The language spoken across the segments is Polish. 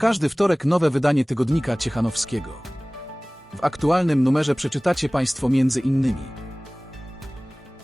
każdy wtorek nowe wydanie tygodnika Ciechanowskiego. W aktualnym numerze przeczytacie Państwo między innymi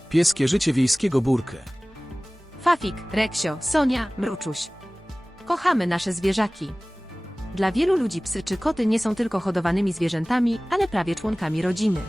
Pieskie życie wiejskiego Burkę, Fafik, Reksio, Sonia, Mruczuś. Kochamy nasze zwierzaki. Dla wielu ludzi psy czy koty nie są tylko hodowanymi zwierzętami, ale prawie członkami rodziny.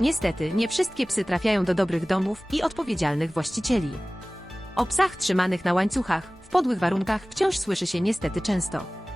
Niestety, nie wszystkie psy trafiają do dobrych domów i odpowiedzialnych właścicieli. O psach trzymanych na łańcuchach, w podłych warunkach wciąż słyszy się niestety często.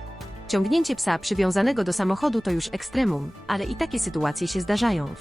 Ciągnięcie psa przywiązanego do samochodu to już ekstremum, ale i takie sytuacje się zdarzają.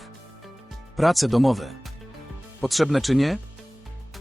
prace domowe. Potrzebne czy nie?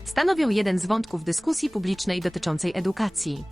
stanowią jeden z wątków dyskusji publicznej dotyczącej edukacji.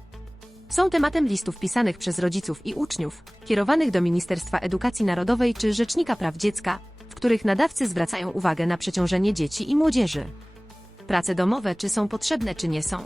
Są tematem listów pisanych przez rodziców i uczniów, kierowanych do Ministerstwa Edukacji Narodowej czy Rzecznika Praw Dziecka, w których nadawcy zwracają uwagę na przeciążenie dzieci i młodzieży. Prace domowe czy są potrzebne czy nie są?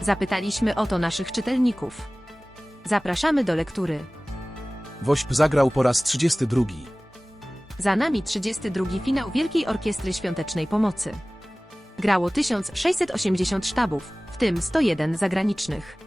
Zapytaliśmy o to naszych czytelników. Zapraszamy do lektury. Wośp zagrał po raz 32. Za nami 32 finał Wielkiej Orkiestry Świątecznej Pomocy. Grało 1680 sztabów, w tym 101 zagranicznych.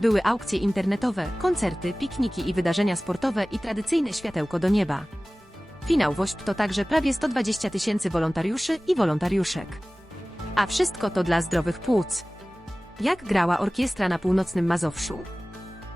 Były aukcje internetowe, koncerty, pikniki i wydarzenia sportowe i tradycyjne światełko do nieba. Finał WOŚP to także prawie 120 tysięcy wolontariuszy i wolontariuszek. A wszystko to dla zdrowych płuc. Jak grała orkiestra na północnym Mazowszu?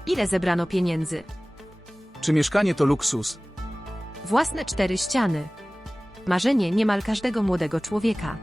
Ile zebrano pieniędzy? Czy mieszkanie to luksus? Własne cztery ściany. Marzenie niemal każdego młodego człowieka.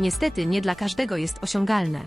Niestety nie dla każdego jest osiągalne.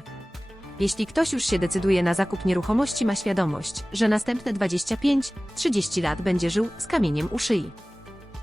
Jeśli ktoś już się decyduje na zakup nieruchomości, ma świadomość, że następne 25-30 lat będzie żył z kamieniem u szyi.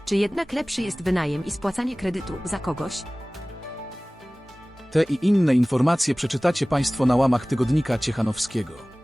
Czy jednak lepszy jest wynajem i spłacanie kredytu za kogoś? Te i inne informacje przeczytacie Państwo na łamach tygodnika Ciechanowskiego.